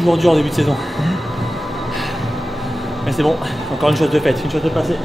toujours dur en début de saison. Mais c'est bon, encore une chose de faite, une chose de passée.